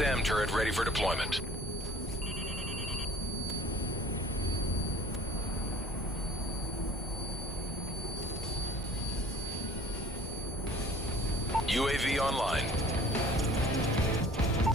SAM turret ready for deployment. UAV online.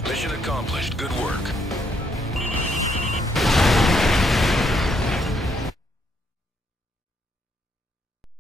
Mission accomplished. Good work.